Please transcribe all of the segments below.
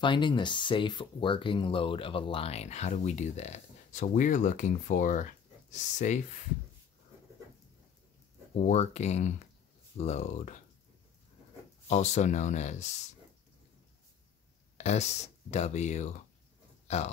Finding the safe working load of a line. How do we do that? So we're looking for safe working load, also known as SWL,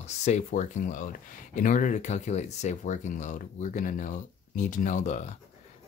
safe working load. In order to calculate safe working load, we're to know need to know the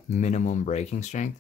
minimum breaking strength.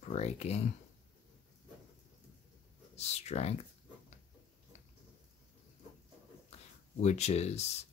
Breaking strength, which is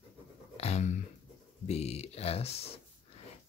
MBS,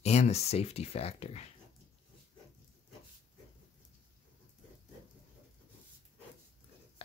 and the safety factor.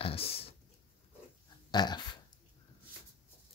S F.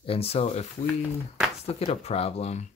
And so if we let's look at a problem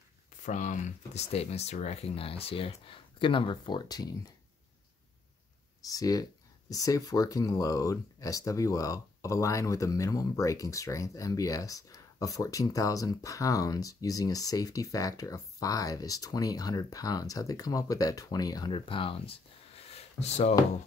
from the statements to recognize here. Look at number 14. See it? The safe working load, SWL, of a line with a minimum breaking strength, MBS, of 14,000 pounds using a safety factor of 5 is 2,800 pounds. How'd they come up with that 2,800 pounds? So, we'll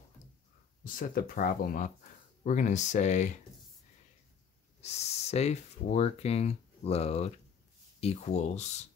set the problem up. We're going to say safe working load equals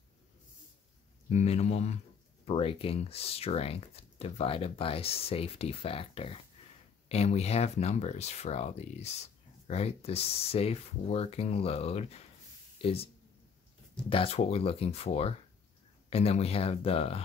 minimum breaking strength divided by safety factor. And we have numbers for all these, right? The safe working load is that's what we're looking for. And then we have the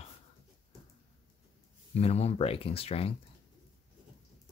minimum breaking strength.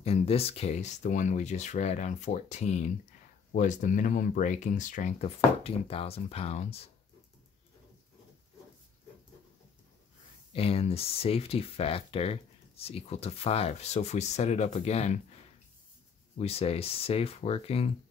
In this case, the one we just read on 14 was the minimum breaking strength of 14,000 pounds. And the safety factor is equal to 5. So if we set it up again, we say safe working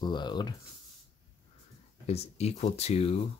load is equal to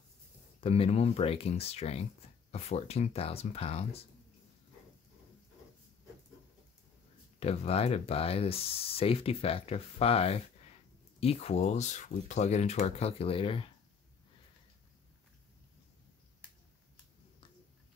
the minimum breaking strength of 14,000 pounds divided by the safety factor 5 equals, we plug it into our calculator,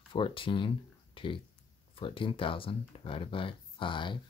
14 to 14,000 divided by 5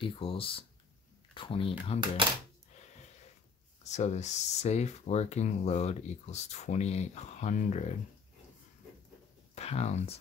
equals 2800. So the safe working load equals 2800 pounds.